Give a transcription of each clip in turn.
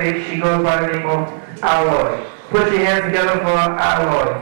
stage, she goes by the name of Aloe. Put your hands together for Aloe.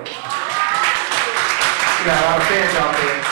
We got a lot of fans out there.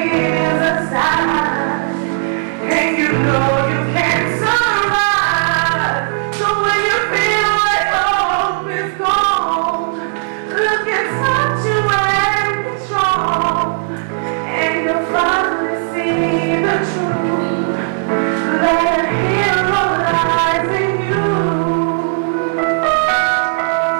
Aside, you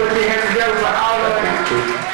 Put your hands together for all of them.